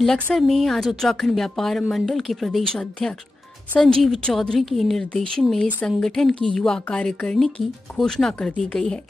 लक्सर में आज उत्तराखंड व्यापार मंडल के प्रदेश अध्यक्ष संजीव चौधरी के निर्देशन में संगठन की युवा कार्यकारिणी की घोषणा कर दी गई है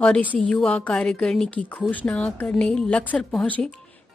और इस युवा कार्यकारिणी की घोषणा करने लक्सर पहुँचे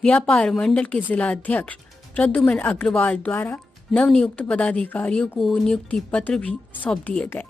व्यापार मंडल के जिला अध्यक्ष प्रद्युमन अग्रवाल द्वारा नवनियुक्त पदाधिकारियों को नियुक्ति पत्र भी सौंप दिए गए।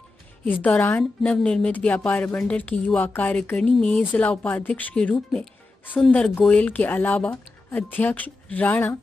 इस दौरान नवनिर्मित व्यापार मंडल की युवा कार्यकारिणी में जिला उपाध्यक्ष के रूप में सुंदर गोयल के अलावा अध्यक्ष राणा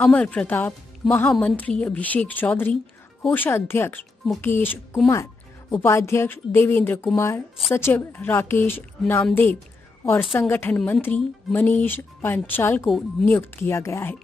अमर प्रताप, महामंत्री अभिषेक चौधरी, कोषाध्यक्ष मुकेश कुमार, उपाध्यक्ष देवेंद्र कुमार, सचिव राकेश नामदेव और संगठन मंत्री मनीष पांचाल को नियुक्त किया गया है।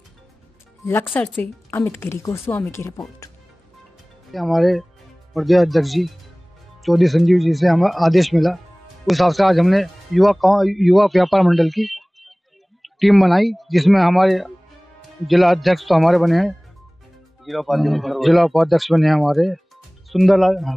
लक्सर से अमित गिरी गोस्वामी की रिपोर्ट। हमारे प्रदेश अध्यक्ष जी, चौधरी संजीव जी से हमें आदेश मिला। उस हिसाब से आज हमने युवा युवा व्यापार मंडल की टीम बनाई जिसमें हमारे जिला अध्यक्ष तो हमारे बने हैं। जिला उपाध्यक्ष बने हैं। हमारे। सुंदर हाँ,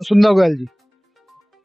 सुंदर गोयल जी।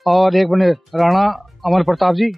और एक बने राणा अमर प्रताप जी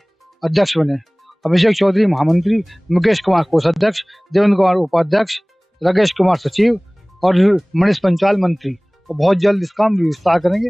अध्यक्ष बने। अभिषेक चौधरी महामंत्री। मुकेश कुमार कोषाध्यक्ष देवेंद्र कुमार उपाध्यक्ष। राकेश कुमार सचिव। और मनीष पंचाल मंत्री। और बहुत जल्द इस काम विस्तार करेंगे।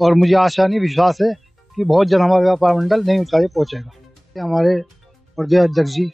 और मुझे आशा नहीं विश्वास है कि बहुत जल्द हमारा व्यापार मंडल नई ऊंचाई पहुंचेगा। हमारे प्रदेश अध्यक्ष जी।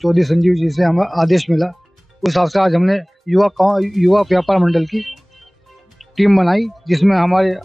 चौधरी संजीव जी से हमें आदेश मिला। उस हिसाब से आज हमने युवा युवा व्यापार मंडल की टीम बनाई जिसमें हमारे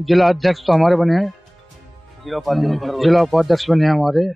जिला अध्यक्ष तो हमारे बने हैं। जिला उपाध्यक्ष बने हैं। हमारे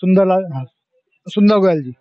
सुंदर हाँ, सुंदर गोयल जी।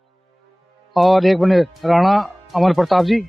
और एक बने राणा अमर प्रताप जी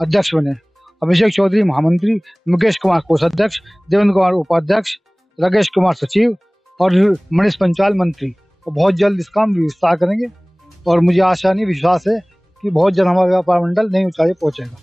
अध्यक्ष बने अभिषेक चौधरी महामंत्री मुकेश कुमार कोषाध्यक्ष देवेंद्र कुमार उपाध्यक्ष राकेश कुमार सचिव और मनीष पंचाल मंत्री। और बहुत जल्द इस काम विस्तार करेंगे। और मुझे आशा नहीं, विश्वास है कि बहुत जन हमारे व्यापार मंडल नई ऊंचाई पहुंचेगा।